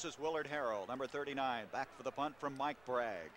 This is Willard Harrell, number 39, back for the punt from Mike Bragg.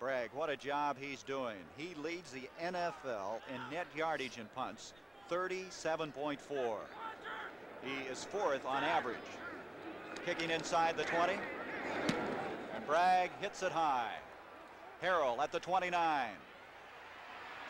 Bragg, what a job he's doing. He leads the NFL in net yardage in punts, 37.4. He is fourth on average. Kicking inside the 20. And Bragg hits it high. Harrell at the 29.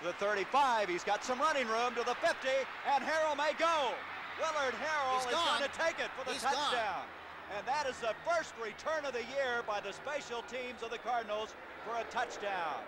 To the 35. He's got some running room to the 50. And Harrell may go. Willard Harrell He's is gone. going to take it for the He's gone. And that is the first return of the year by the special teams of the Cardinals for a touchdown.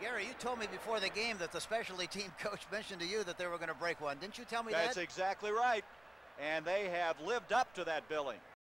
Gary, you told me before the game that the specialty team coach mentioned to you that they were going to break one. Didn't you tell me That's that? That's exactly right. And they have lived up to that billing.